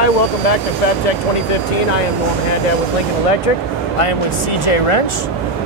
Hi, welcome back to FabTech 2015. I am Norm Handad with Lincoln Electric. I am with CJ Wrench.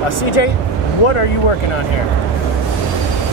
Uh, CJ, what are you working on here?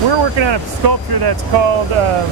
We're working on a sculpture that's called, um,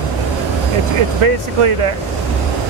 it's, it's basically the,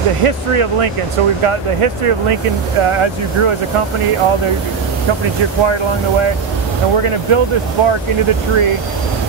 the history of Lincoln. So we've got the history of Lincoln uh, as you grew as a company, all the companies you acquired along the way. And we're going to build this bark into the tree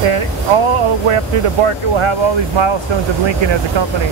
and all the way up through the bark it will have all these milestones of Lincoln as a company.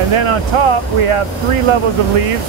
And then on top we have three levels of leaves,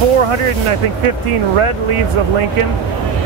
400 and I think 15 red leaves of Lincoln,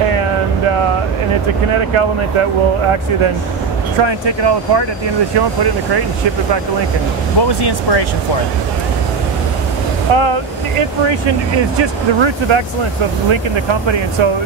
and uh, and it's a kinetic element that will actually then try and take it all apart at the end of the show and put it in the crate and ship it back to Lincoln. What was the inspiration for it? Uh, the inspiration is just the roots of excellence of Lincoln the company, and so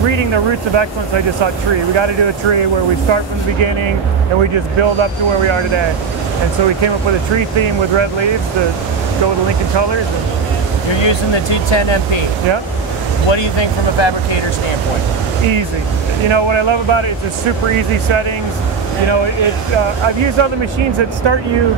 reading the roots of excellence, I just thought tree. We got to do a tree where we start from the beginning and we just build up to where we are today. And so we came up with a tree theme with red leaves to go with the Lincoln colors. You're using the 210 MP. Yeah. What do you think from a fabricator standpoint? Easy. You know what I love about it is it's super easy settings. You know, it. Uh, I've used other machines that start you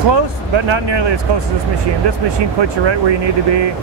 close, but not nearly as close as this machine. This machine puts you right where you need to be.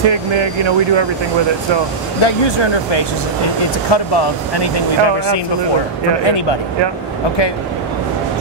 TIG, MIG, you know, we do everything with it. So that user interface is it's a cut above anything we've oh, ever seen before from yeah. anybody. Yeah. Okay.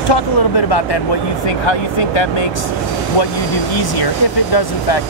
Talk a little bit about that. What you think? How you think that makes what you do easier, if it does in fact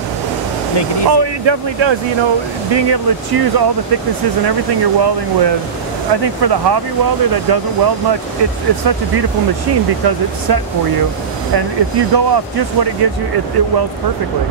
make it easier. Oh, it definitely does. You know, being able to choose all the thicknesses and everything you're welding with. I think for the hobby welder that doesn't weld much, it's, it's such a beautiful machine because it's set for you. And if you go off just what it gives you, it, it welds perfectly.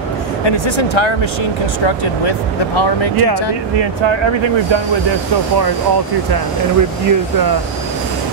And is this entire machine constructed with the Power MIG Yeah, the, the, entire everything we've done with this so far is all 210, and we've used uh,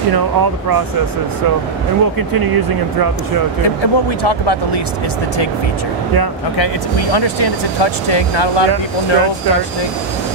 you know all the processes. So, and we'll continue using them throughout the show too. And, and, what we talk about the least is the TIG feature. Yeah. Okay. It's we understand it's a touch TIG. Not a lot yeah, of people know touch TIG.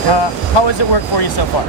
Uh, how has it worked for you so far?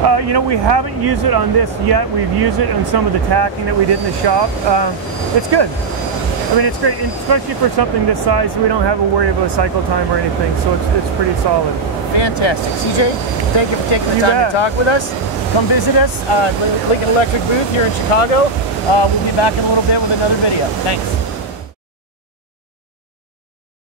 Uh, you know, we haven't used it on this yet. We've used it on some of the tacking that we did in the shop. Uh, it's good. I mean, it's great, especially for something this size. We don't have a worry about cycle time or anything, so it's, it's pretty solid. Fantastic. CJ, thank you for taking the you time bet. to talk with us. Come visit us, uh, Lincoln Electric booth here in Chicago. Uh, we'll be back in a little bit with another video. Thanks.